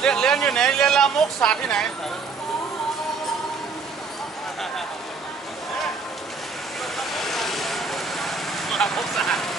เรียนเรียนอยู่ไหนเรียนลามกศาสตร์ที่ไหนลามกศาสตร์